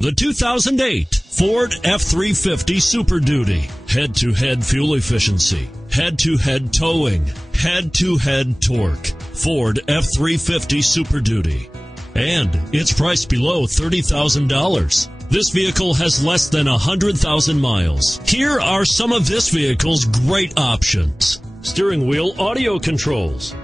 The 2008 Ford F-350 Super Duty. Head-to-head fuel efficiency. Head-to-head towing. Head-to-head torque. Ford F-350 Super Duty. And it's priced below $30,000. This vehicle has less than 100,000 miles. Here are some of this vehicle's great options. Steering wheel audio controls.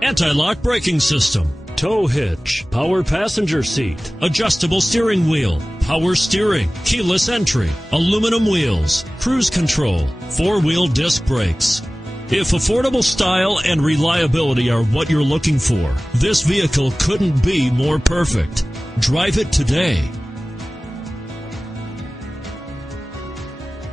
Anti-lock braking system tow hitch, power passenger seat, adjustable steering wheel, power steering, keyless entry, aluminum wheels, cruise control, four-wheel disc brakes. If affordable style and reliability are what you're looking for, this vehicle couldn't be more perfect. Drive it today.